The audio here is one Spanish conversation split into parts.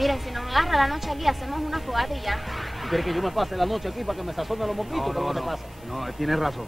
Miren, si nos agarra la noche aquí, hacemos una fogata y ya. ¿Tú quieres que yo me pase la noche aquí para que me sazone los moquitos? No, ¿Qué es lo no, que no, pasa? no, él tiene razón.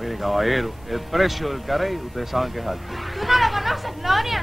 Mire, caballero, el precio del carey, ustedes saben que es alto. Tú no lo conoces, Gloria.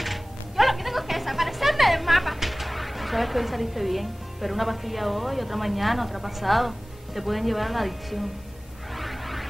Yo lo que tengo es que desaparecerme del mapa. Tú sabes que hoy saliste bien, pero una pastilla hoy, otra mañana, otra pasado, te pueden llevar a la adicción.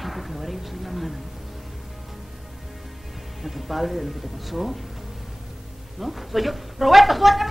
No, porque ahora yo soy la mala. La culpable de lo que te pasó. ¿No? Soy yo. Roberto, suelta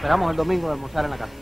esperamos el domingo de almorzar en la casa.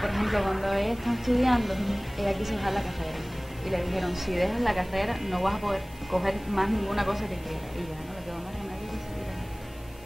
Por ejemplo, cuando ella está estudiando, ella quiso dejar la carrera. Y le dijeron, si dejas la carrera, no vas a poder coger más ninguna cosa que quieras. Y ya no le quedó más remedio que seguir.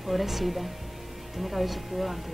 Pobrecita, tiene que haber sufrido antes.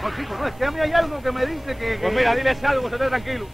No, chico, no, es que a mí hay algo que me dice que... Pues mira, dile ese algo, que se esté tranquilo.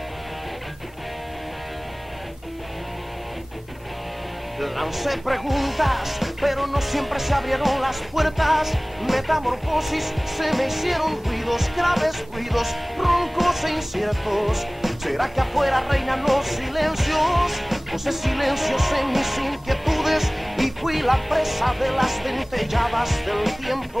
Lancé preguntas, pero no siempre se abrieron las puertas. Metamorfosis, se me hicieron ruidos, graves ruidos, roncos e inciertos. ¿Será que afuera reinan los silencios? Puse silencios en mis inquietudes y fui la presa de las centelladas del tiempo.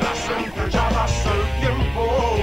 Las centelladas del tiempo.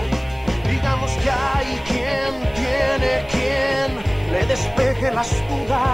Digamos que hay quien tiene quien le despeje las dudas,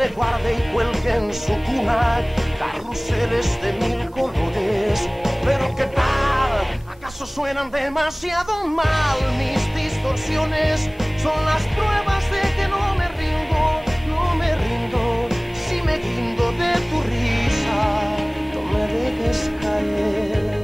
le guarde y cuelgue en su cuna carruseles de mil colores. Pero qué tal, acaso suenan demasiado mal mis distorsiones, son las pruebas de que no me rindo, no me rindo, si me guindo de tu risa, no me dejes caer,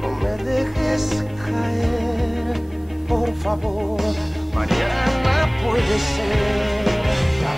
no me dejes caer, por favor, mañana puede ser.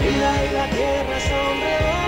Vida y la tierra son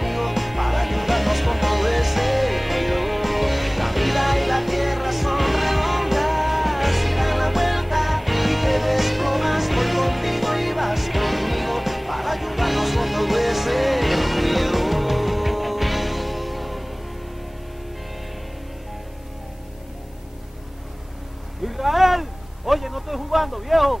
Viejo.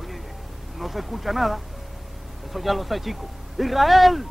Oye, no se escucha nada. Eso ya lo sé, chico. ¡Israel!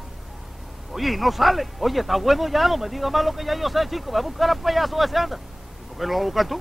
Oye, y no sale. Oye, está bueno ya, no me diga más lo que ya yo sé, chico. Voy a buscar al payaso ese anda. ¿Y por qué lo vas a buscar tú?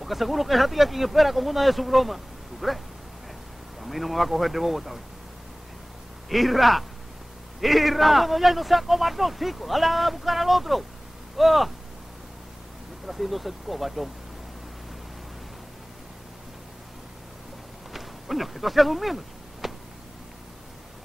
Porque seguro que es a ti a quien espera con una de sus bromas. ¿Tú crees? A mí no me va a coger de bobo esta vez. ¡Irra! ¡Irra! bueno ya no sea cobardón, chico. Dale a buscar al otro. Ah. Mientras haciéndose el cobardón. Coño, que tú hacías durmiendo.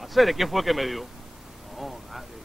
Hacer, ¿quién fue el que me dio? No, nadie.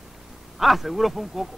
Ah, seguro fue un coco.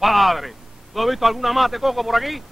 Padre, ¿tú has visto alguna mate coco por aquí?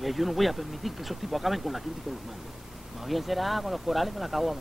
Y yo no voy a permitir que esos tipos acaben con la quinta y con los mandos. Más bien será con los corales y con la caguama.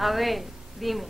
A ver, dime,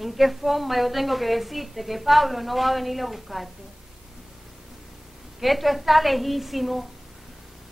¿en qué forma yo tengo que decirte que Pablo no va a venir a buscarte? Que esto está lejísimo.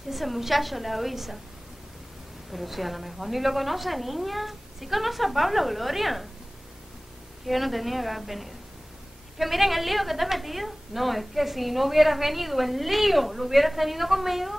Si ese muchacho le avisa. Pero si a lo mejor ni lo conoce, niña. ¿Sí conoce a Pablo, Gloria? Que yo no tenía que haber venido. Que miren el lío que te he metido. No, es que si no hubieras venido el lío, lo hubieras tenido conmigo.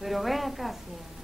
Pero ven acá, Siena.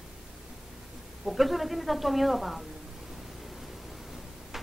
¿Por qué tú le tienes tanto miedo a Pablo?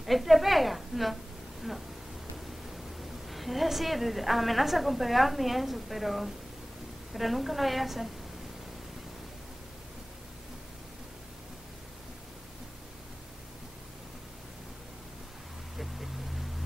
¿Él te pega? No, no. Es decir, amenaza con pegarme y eso, pero. Pero nunca lo llega a hacer.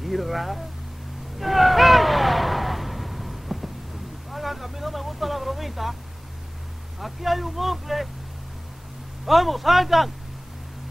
Irra. Hagan, a mí no me gusta la bromita. Aquí hay un hombre. Vamos, salgan.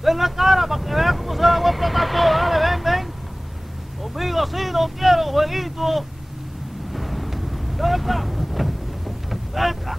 Den la cara para que vean cómo se la voy a explotar todo. Dale, ven, ven. Conmigo sí, no quiero jueguito. Venga. Venga.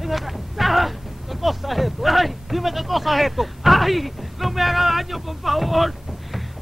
Dime acá. Ah, ¿Qué cosa es esto? Ay, dime qué cosa es esto. ¡Ay! ¡No me haga daño, por favor!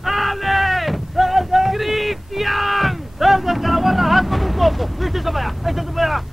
¡Ale! ¡Salgan! ¡Cristian! ¡Salgan que la voy a rajar como un coco! ¡Échate para allá! ¡Échate para allá!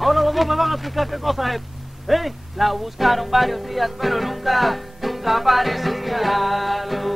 Ahora los dos me van a explicar qué cosa es esto. ¿Eh? La buscaron varios días, pero nunca, nunca aparecía.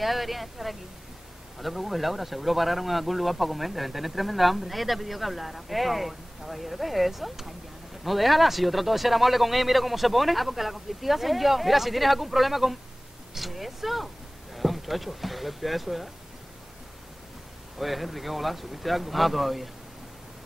Ya deberían estar aquí. No te preocupes, Laura, seguro pararon en algún lugar para comer, deben tener tremenda hambre. Nadie te pidió que hablara, por Eh, favor. caballero, ¿qué es eso? Ay, ya, no te- No, déjala, si yo trato de ser amable con ella, mira cómo se pone. Ah, porque la conflictiva soy yo. Mira, si tienes algún problema con... ¿Eso? Ya, muchacho, no le pida eso ya. Oye, Henry, ¿qué volá? ¿Supiste algo? Ah, todavía.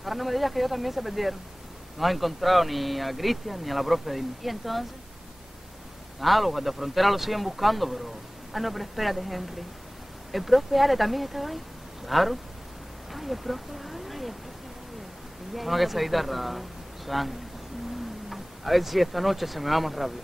Ahora no me digas que ellos también se perdieron. No has encontrado ni a Cristian ni a la profe Dilma. ¿Y entonces? Nada, los guardiafronteras lo siguen buscando, pero... Ah, no, pero espérate, Henry. ¿El profe Ale también estaba ahí? Claro. Ay, el profe Ale. Ay, el profe Ale. Ya, que esa guitarra. Susana. A ver si esta noche se me va más rápido.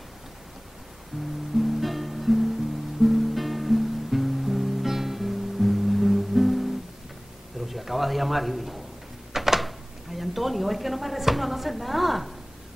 Pero si acabas de llamar, Ivy. Ay, Antonio, es que no me resigno a no hacer nada.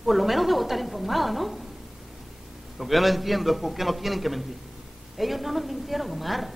Por lo menos debo estar informada, ¿no? Lo que yo no entiendo es por qué no tienen que mentir. Ellos no nos mintieron, Omar.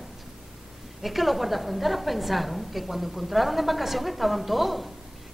Es que los guardafronteras pensaron que cuando encontraron la embarcación estaban todos.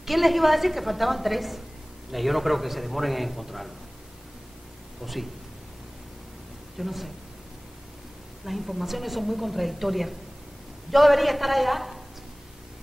¿Quién les iba a decir que faltaban tres? Yo no creo que se demoren en encontrarlo. ¿O sí? Yo no sé. Las informaciones son muy contradictorias. Yo debería estar allá.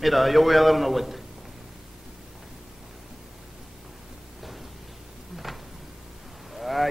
Mira, yo voy a dar una vuelta.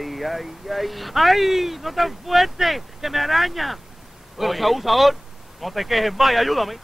Ay, ay, ay. ¡Ay! ¡No tan fuerte! ¡Que me araña! Oye, abusador, no te quejes más y ayúdame.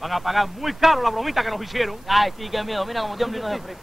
Van a pagar muy caro la bromita que nos hicieron. Ay, sí, qué miedo. Mira cómo tiembla y no se fresco.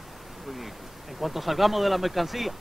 En cuanto salgamos de la mercancía,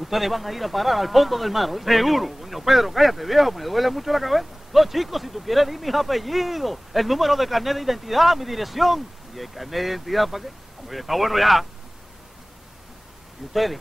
ustedes van a ir a parar al fondo del mar, ¿oíste? Seguro. Coño, Pedro, cállate, viejo, me duele mucho la cabeza. No, chicos, si tú quieres, di mis apellidos, el número de carnet de identidad, mi dirección. ¿Y el carnet de identidad para qué? Oye, está bueno ya. Y ustedes,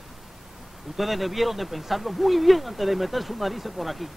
ustedes debieron de pensarlo muy bien antes de meter sus narices por aquí.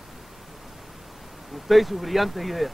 Usted y sus brillantes ideas.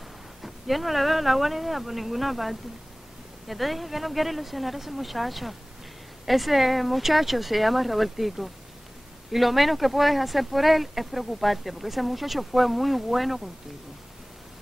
Yo no le veo la buena idea por ninguna parte. Ya te dije que no quiero ilusionar a ese muchacho. Ese muchacho se llama Robertico. Y lo menos que puedes hacer por él es preocuparte, porque ese muchacho fue muy bueno contigo.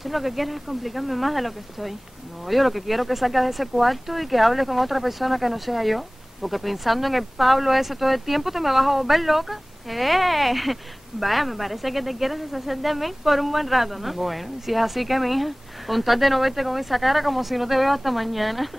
Tú lo que quieres es complicarme más de lo que estoy. No, yo lo que quiero es que salgas de ese cuarto y que hables con otra persona que no sea yo. Porque pensando en el Pablo ese todo el tiempo te me vas a volver loca. ¡Eh! Vaya, me parece que te quieres deshacer de mí por un buen rato, ¿no? Bueno, si es así que mi hija, con tal de no verte con esa cara como si no te veo hasta mañana.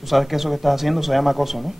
Tú sabes que eso que estás haciendo se llama acoso, ¿no?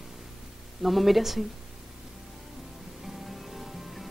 No me mires así.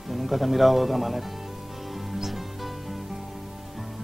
Yo nunca te he mirado de otra manera.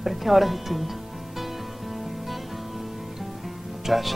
Pero es que ahora es distinto. Muchacha,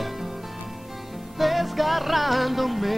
Desgarrándome.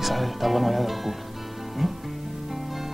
y sabes, está bueno ya de locura.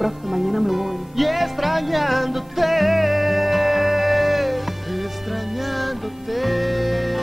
Profe, mañana me voy. Y extrañándote. Extrañándote.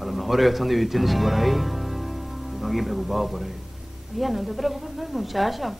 A lo mejor ellos están divirtiéndose por ahí. Yo aquí preocupado por ellos. Oye, no te preocupes más, muchacho.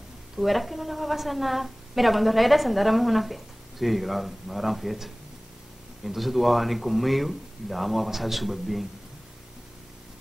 Tú verás que no les va a pasar nada. Mira, cuando regresen daremos una fiesta. Sí, claro, una gran fiesta. Y entonces tú vas a venir conmigo y la vamos a pasar súper bien.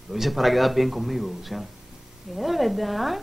Lo dices para quedar bien conmigo, Luciana. ¿Qué, de verdad?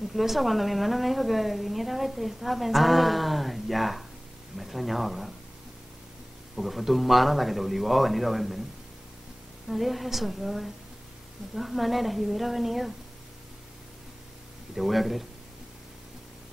Incluso cuando mi hermana me dijo que viniera a verte, yo estaba pensando... Ah, ya. Me extrañaba, claro. Porque fue tu hermana la que te obligó a venir a verme, ¿no? No digas eso, Robert. De todas maneras, yo hubiera venido. Y te voy a creer.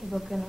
¿Y por qué no?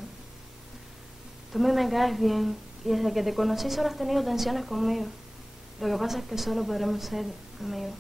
Tú mí me caes bien y desde que te conocí solo has tenido tensiones conmigo. Lo que pasa es que solo podremos ser amigos.